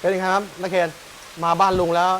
เป็นยังไงครับนักเคนมาบ้านลุงแล้ว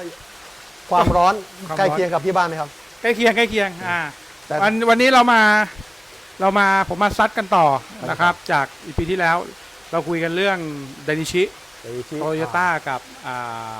ความร้อนความร้อน ใกล้เคียงกับที่บ้านไหมครับ ใกล้เคียงใกล้เคียงอ่าแต่ วันวันนี้เรามาเรามาผมมาซัดกันต่อนะครับ จากอีพีที่แล้ว เราคุยกันเรื่องไดนิชิเดี๋ยวที่โตโยต้ากับอ่า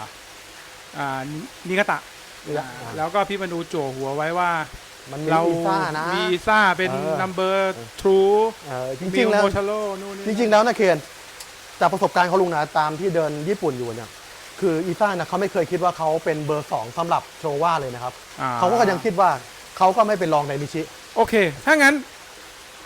อ่านิกาตะอ่าอ่าแล้วก็พี่มนูโจหัวไว้ว่า มันมีเราวีซ่านะมีวีซ่าเป็นเออ นัมเบอร์ทรูเออจมีริง ๆ แล้ว โมทาโร่นู่นนี่จริง ๆ แล้วนะเคน จากประสบการณ์ของลุงนะตามที่เดินญี่ปุ่นอยู่เนี่ยคืออีซ่านะเขาไม่เคยคิดว่าเขาเป็นเบอร์สองสำหรับโชว่าเลยนะครับอ่เขาก็ยังคิดว่าเขาก็ไม่เป็นรองไดนิชิ โอเค ถ้างั้น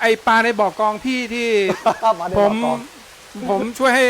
ไอปลาในบ่อกองพี่ที่มาได้ผมบอกก่อนผมช่วยให้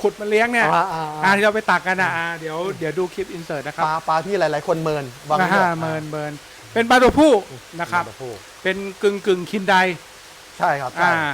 ขุดมาเลี้ยงเนี่ยอ่าอ่าอ่า อ่าที่เราไปตักกันอะอ่าเดี๋ยวเดี๋ยวดูคลิปอินเสิร์ตนะคปรับลาปลาที่หลาย ๆ คนเมินบางนะรื่ฮะองเมินเมินเป็นปลาตัวผู้นะครับปลาผู้เป็นกึ่งกึ่งคินไดใช่ครับใช่อ่า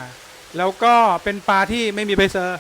แล้วก็เป็นปลาที่ไม่มีใบเซอร์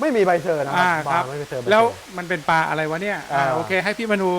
ไม่มีใบเซอร์นะครัอ่าปครัลาบไม่มีเซอร์ใบเซอร์ แล้วมันเป็นปลาอะไรวะเนี่ยอ่าอ่า โอเคให้พี่มนู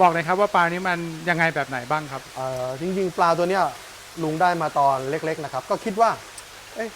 บอกหน่อยครับว่าปลานี้มันยังไงแบบไหนบ้างครับ เอ่อจริงๆ ปลาตัวเนี้ยลุงได้มาตอนเล็กๆนะครับ ก็คิดว่าเอ้ย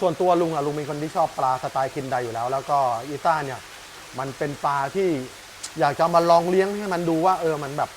ส่วนตัวลุงอะลุงเป็นคนที่ชอบปลาสไตล์กินไดอยู่แล้ว แล้วก็อีซ่าเนี่ยมันเป็นปลาที่อยากจะมาลองเลี้ยงให้มันดูว่าเออมันแบบ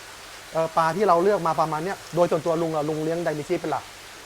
เออปลาที่เราเลือกมาประมาณเนี้ยโดยส่วนตัวลุงอะลุงเลี้ยงไดมิชิเป็นหลัก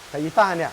แต่อีซ่าเนี่ย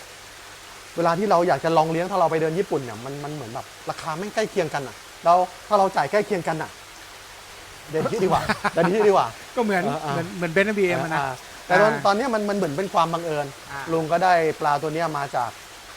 เวลาที่เราอยากจะลองเลี้ยงถ้าเราไปเดินญี่ปุ่นเนี่ยมันมันเหมือนแบบราคาไม่งใกล้เคียงกันอะเราถ้าเราจ่ายใกล้เคียงกันอะเดนที่ดีกว่าเดนที่ดีกว่าก็เหมือนอ่าอ่าเหมือนเหมือนเบนบีเอ็มนะอ่าแต่ตอนอ่าตอนเนี้ยมันมันเหมือนเป็นความบังเอิญอ่าลุงก็ได้ปลาตัวเนี้ยมาจาก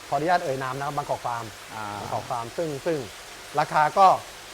ขออนุญาตเอ่ยนามนะครับบางกอกฟาร์มอ่าบางกอกฟาร์มซึ่งซึ่งราคาก็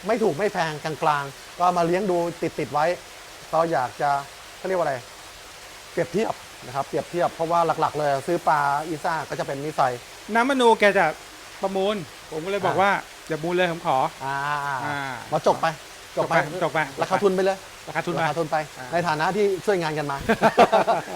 ไม่ถูกไม่แพงกลางๆ ก็มาเลี้ยงดูติดติดๆไว้เราอยากจะเขาเรียกว่าอะไร เปรียบเทียบ นะครับเปรียบเทียบเพราะว่าหลักๆ เลยซื้อปลาอีซ่าก็จะเป็นนิสัย น้ำมนูแกจะประมูล ผมก็เลยบอกอ่าว่าอย่ามูลเลยผมขออ่าอ่ามาจบไปจบไปจบไปราคาทุนไปเลยราคาทุนรามาคาทุนไปอ่าในฐานะที่ช่วยงานกันมา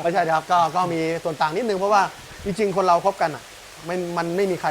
ไม่ใช่นะครับก็ก็มีส่วนต่างนิดนึงเพราะว่าจริงๆคนเราคบกันอะไม่มันไม่มีใคร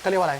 เขาเรียกว่าอะไร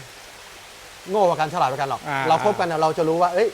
โง่กว่ากันฉลาดกว่ากันหรอกอ่าเราคบกันเนี่ยเราจะรู้ว่า เอ้ย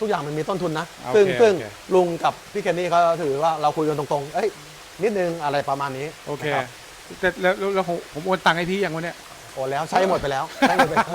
ทุกอย่างมันมีต้นทุนนะโอเคซึ่งซึ่งโอเคลุงกับพี่เคนนี่ก็ถือว่าเราคุยกันตรงๆ เอ้ย นิดนึงอะไรประมาณนี้โอเคนะครับแต่แล้วแล้วแล้วผมผมโอนตังค์ให้พี่อย่างวันเนี้ย โอนแล้วใช้หมดไปแล้วใช้หมดไปแล้ว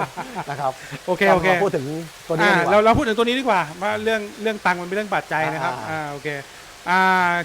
นะครับโอเคโอเค รามาพูดถึงตัวนี้อ่าดีกเราว่า เราพูดถึงตัวนี้ดีกว่าว่าเรื่องเรื่องตังค์มันเป็นเรื่องปัจจัยนะครับอ่า อ่าโอเคอ่า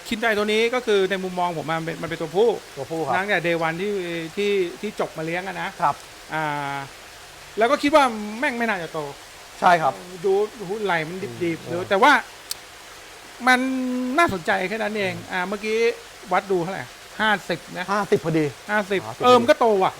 คิดใจตัวนี้ก็คือในมุมมองผมมันเป็นมันเป็นตัวผู้ตัวผู้ครับตั้งแต่เดวันที่ที่ที่จบมาเลี้ยงอะนะครับ อ่าแล้วก็คิดว่าแม่งไม่น่าจะโตใช่ครับ ดูดูไหลมันดิบๆอืมหรือแต่ว่ามันน่าสนใจแค่นั้นเองอ่าเมื่อกี้ วัดดูเท่าไหร่ห้าสิบนะห้าสิบพอดี ห้าสิบ50เออมันก็โตว่ะ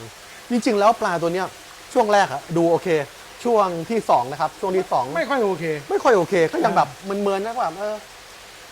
จริง ๆ แล้วปลาตัวเนี้ยช่วงแรกอะดูโอเค ช่วงที่สองนะครับ ช่วงที่สองไม่ค่อยโอเค ไม่ค่อยโอเค ก็ยังแบบเมินๆนะแบบเออ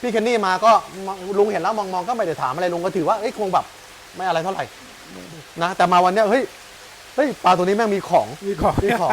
พี่เคนนี่มาก็มองลุงเห็นแล้วมองๆก็ไม่ได้ถามอะไรลุงก็ถือว่าเอ้ยคงแบบไม่อะไรเท่าไหร่นะแต่มาวันเนี้ยเฮ้ย เฮ้ยปลาตัวนี้แม่งมีของมีของ มีของ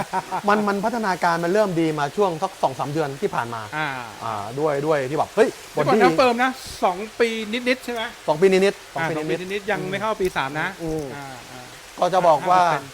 มันมันพัฒนาการมันเริ่มดีมาช่วงสักสองสามเดือนที่ผ่านมาอ่าอ่าด้วยด้วยที่แบบเฮ้ยบเดี๋ยอวก่อนดี้นะเฟิร์มนะสองปีนิดๆใช่ไหมสองปีนิดๆสองอ่าปีสองปีนิดนิดๆยังไม่เข้าปีสามนะอืมอ่าอ่าๆก็จะบอกว่าเป็น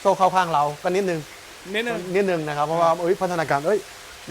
โชคเข้าข้างเราก็นิดนึง นิดนึง นิดนึงนะครับ เพราะว่าเอ้ยพัฒนาการเอ้ย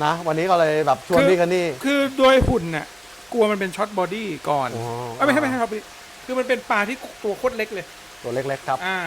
นะ วันนี้ก็เลยแบบชวนคือ พี่กันนี่ คือโดยหุ่นน่ะกลัวมันเป็นช็อตบอดี้ก่อนอ๋อ เอ้ยไม่ใช่ไม่ใช่ครับพี่คือมันเป็นปลาที่ตัวโคตรเล็กเลย ตัวเล็กๆครับ อ่า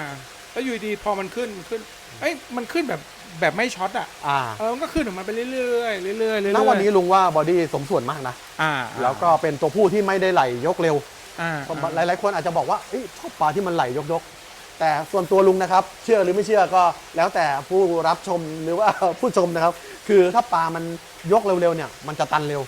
แล้วอยู่ดีพอมันขึ้นขึ้นเอ้ยมันขึ้นแบบแบบไม่ช็อตอะอ่าเออมันก็ขึ้นออกมาไปเรื่อยๆเรื่อยๆเรื่อยๆณวันนี้ลุงว่าบอดี้สมส่วนมากนะอ่าแล้วก็เป็นตัวผู้ที่ไม่ได้ไหลยกเร็วอ่าหลายๆคนอาจจะบอกว่าเอ้ยชอบปลาที่มันไหลยกๆ แต่ส่วนตัวลุงนะครับ เชื่อหรือไม่เชื่อก็แล้วแต่ผู้รับชมหรือว่าผู้ชมนะครับ คือถ้าปลามันยกเร็วๆเนี่ย มันจะตันเร็ว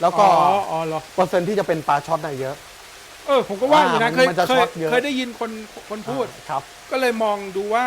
แล้วก็อ๋ออ๋อเหรอเปอร์เซ็นต์ที่จะเป็นปลาช็อตน่ะเยอะเออผมก็ว่าอยู่นะอ่าเคยมันจะเคช็ยอตเยอะเคยได้ยินคนคนพูดครับ ก็เลยมองดูว่า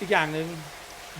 อีกอย่างหนึ่ง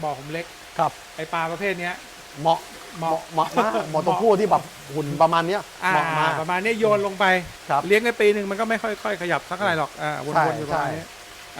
บ่อผมเล็กครับ ไอปลาประเภทเนี้ย เหมาะเหมาะเหมาะมากเหมาะตัวผู้ที่แบบหุ่นประมาณเนี้ยอ่าเหมาะมาก ประมาณนี้โยนลงไป ครับ เลี้ยงในปีหนึ่งมันก็ไม่ค่อยค่อยขยับสักเท่าไหร่หรอกอ่าวนใช่ๆอยู่ประมาณใช่นี้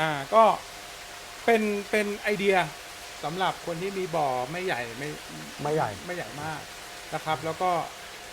อ่าก็เป็นเป็นไอเดียสำหรับคนที่มีบ่อไม่ใหญ่ไม่ไม่ใหญ่ ไม่ใหญ่มากนะครับ แล้วก็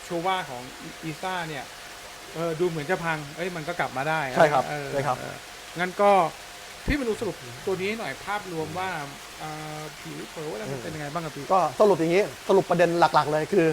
โชว่าของอีซ่าเนี่ยเออดูเหมือนจะพัง เอ้ยมันก็กลับมาได้ใช่ครับเออใช่ครับ เอองั้นก็ พี่มาดูสรุปตัวนี้หน่อยภาพรวมว่าอ่าผิวเผลออะไรมันเป็นยังไงบ้างครับพี่ก็สรุปอย่างนี้สรุปประเด็นหลัก ๆ เลยคือ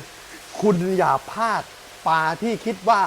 คุณอย่าพลาดปลาที่คิดว่า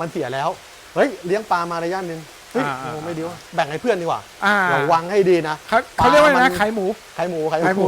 มันเสียแล้ว เฮ้ยเลี้ยงปลามาระยะหนึ่งเฮ้ยอ่าโอ้ไม่ดีวะแบ่งให้เพื่อนดีกว่าอ่าระวังให้ดีนะเขาเขาเรียกว่าอะไรปลามันะนไข่หมูไข่หมูไข่ไข่หมู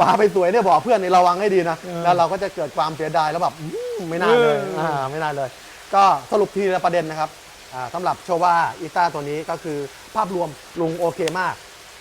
ปลาไปสวยเนี่ยบอกเพื่อนนี่ระวังให้ดีนะเออแล้วเราก็จะเกิดความเสียดายแล้วแบบอื้อไม่น่าเลยเอออ่อ่าไม่น่าเลย ก็สรุปทีละประเด็นนะครับอ่า สำหรับโชว่าอีต้าตัวนี้ก็คือภาพรวมลุงโอเคมาก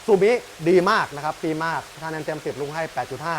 ซูมิดีมากนะครับดีมากคะแนนเต็ม10ลุงให้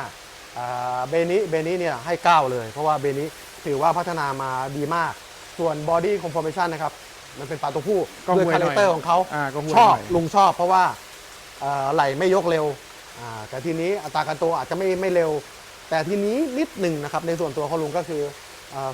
8.5อ่าเบนี้เบนี้เนี่ยให้ 9 เลย เพราะว่าเบนี้ถือว่าพัฒนามาดีมาก ส่วน Body Conformation นะครับ มันเป็นปลาตัวผู้ก็ด้วยห่วยคาหน่แรอยคเตอร์ของเขาอ่าก็ห่วยชอบหน่อยลุงชอบเพราะว่าเอ่อไหลไม่ยกเร็วอ่าแต่ทีนี้อัตราการโตอาจจะไม่ไม่เร็ว แต่ทีนี้นิดหนึ่งนะครับในส่วนตัวของลุงก็คือเอ่อ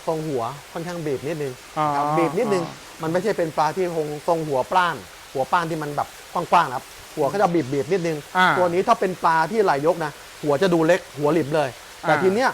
ทรงหัวค่อนข้างบีบนิดนึงอ๋อนะครับบีบนิดนึงมันไม่ใช่เป็นปลาที่คงทรงหัวปล้าน หัวป้านที่มันแบบกว้างๆนะครับหัวเขาจะบีบบีบนิดนึงอ่าตัวนี้ถ้าเป็นปลาที่ไหลยกนะ หัวจะดูเล็กหัวหลิมเลย แต่อ่าทีเนี้ย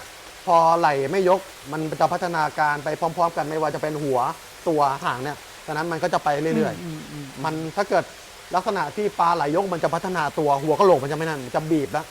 พอไหลไม่ยกมันจะพัฒนาการไปพร้อม ๆ กันไม่ว่าจะเป็นหัวตัวหางเนี่ยฉะนั้นมันก็จะไปเรื่อยๆมอืมมันถ้าเกิดลักษณะที่ปลาไหลยกมันจะพัฒนาตัวหัวกะโหลกมันจะไม่นั่นมันจะบีบแล้ว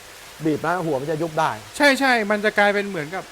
บีบแล้วหัวมันจะยุบได้ ใช่ใช่มันจะกลายเป็นเหมือนกับ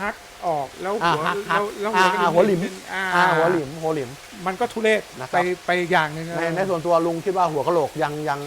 ฮัก ออกแล้วหัวอ่าฮักฮัแล้กวแล้วหัวก็อ่าดูหัวหลิมอ่าอ่าหัวหลิมหัวหลิม มันก็ทุเรศนะครับ ไปไปอย่างหนึ่งในในส่วนตัวลุงคิดว่าหัวกะโหลกยังยัง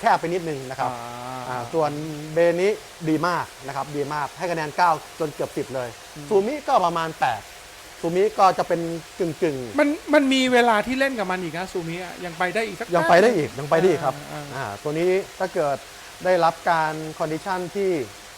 แคบไปนิดนึงนะครับอ่าอ่าส่วนเบนี้ดีมากนะครับดีมากให้คะแนน 9 จนเกือบ 10 เลยซูมิก็ประมาณ8ซูมิก็จะเป็นกึ่งกึ่งๆ มันมันมีเวลาที่เล่นกับมันอีกนะซูมิอะยังไปได้อีกสักยังไปได้อีกยังไปได้อีกครับอ่าอ่าอ่าตัวนี้ถ้าเกิดได้รับการคอนดิชันที่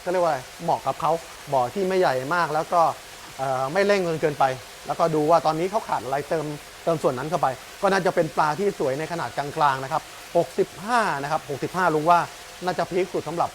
ก็เรียกว่าอะไรเหมาะกับเขาบ่อที่ไม่ใหญ่มากแล้วก็เอ่อไม่เร่งจนเกินไป แล้วก็ดูว่าตอนนี้เขาขาดอะไรเติมเติมส่วนนั้นเข้าไป ก็น่าจะเป็นปลาที่สวยในขนาดกลางๆนะครับ 65 นะครับ 65 ลุงว่าน่าจะพีคสุดสำหรับ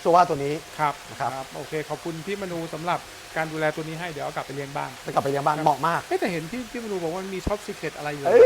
โชว่าตัวนี้ครับนะครับ โอเคขอบคุณพี่มนูสำหรับการดูแลตัวนี้ให้เดี๋ยวเอากลับไปเลี้ยงบ้างไปกลับไปยังบ้านเหมาะมากเอ๊ะแต่เห็นพี่พี่มนูบอกว่ามันมีช็อปซีเคตอะไรอยู่เอ้ย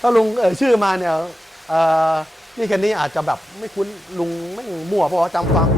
ถ้าลุงเอ่ยชื่อมาเนี่ยเอ่อพี่แคนนี่อาจจะแบบไม่คุ้นลุงไม่มั่วเพราะว่าจำความ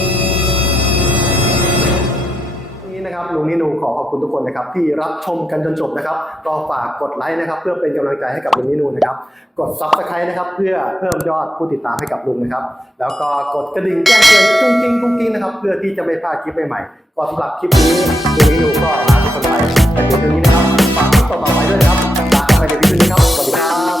นะครับลุงนิโนขอขอบคุณทุกคนนะครับที่รับชมกันจนจบนะครับ ก็ฝากกดไลค์นะครับ เพื่อเป็นกำลังใจให้กับลุงนิโนนะครับ กด subscribe นะครับ เพื่อเพิ่มยอดผู้ติดตามให้กับลุงนะครับ แล้วก็กดกระดิ่งแจ้งเตือนกุ้งกิ้งกุ้งกิ้งนะครับ เพื่อที่จะไม่พลาดคลิปใหม่ๆก็สำหรับคลิปนี้ลุงนิโนก็ลาไปก่อนไปแต่เพียงเท่านี้นะครับฝากคลิปต่อๆไปด้วยนะครับลาไปในวิดีโอนี้ครับสวัสดีครับ